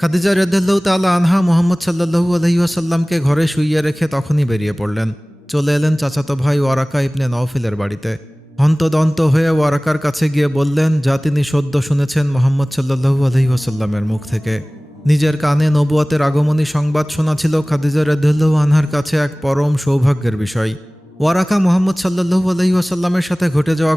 খাদিজা রেদ্দাল্লাহ তালা আনহা মোহাম্মদ সাল্লাহু আলহিউসাল্লামকে ঘরে শুইয়ে রেখে তখনই বেরিয়ে পড়লেন। চলে এলেন চাচাতো ভাই ওয়ারাকা ইবনে নওফিলের বাড়িতে। হন্তদন্ত হয়ে ওয়ারাকার কাছে গিয়ে বললেন, যা তিনি সদ্য শুনেছেন মোহাম্মদ সাল্লাহু আলহিউসাল্লামের মুখ থেকে। নিজের কানে নবুয়াতের আগমনী সংবাদ শোনা ছিল খাদিজা রেদ্দাল্লাহু আনহার কাছে এক পরম সৌভাগ্যের বিষয়। ওয়ারাকা মোহাম্মদ সাল্লাহু আলহিউসাল্লামের সাথে ঘটে যাওয়া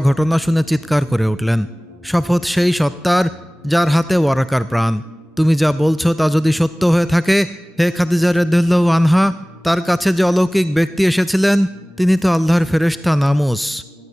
ঘটনা শুনে চিৎকার করে উঠলেন। শপথ সেই সত্তার যার হাতে ওয়ারাকার প্রাণ। তুমি যা বলছো তা যদি সত্য হয়ে থাকে, হে খাদিজা রেদুল্লাহ আনহা, তার কাছে যে অলৌকিক ব্যক্তি এসেছিলেন, তিনি তো আল্লাহর ফেরেশতা নামুস,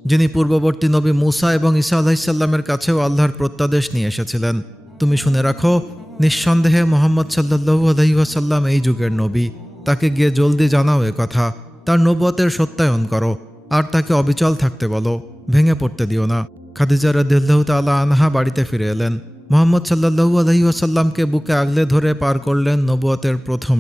যিনি পূর্ববর্তী নবী মুসা এবং ঈসা আলাহিসাল্লামের কাছেও আল্লাহর প্রত্যাদেশ নিয়ে এসেছিলেন। তুমি শুনে রাখো, নিঃসন্দেহে মোহাম্মদ সাল্লাহু আলহিহাসাল্লাম এই যুগের নবী। তাকে গিয়ে জলদি জানাও এ কথা। তার নবতের সত্যায়ন করো, আর তাকে অবিচল থাকতে বলো, ভেঙে পড়তে দিও না। খাদিজা রদিল্লাহ তালা আনহা বাড়িতে ফিরে এলেন। মোহাম্মদ সাল্লাহু আলহিউসাল্লামকে বুকে আগলে ধরে পার করলেন নবুয়তের প্রথম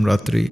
রাত্রি।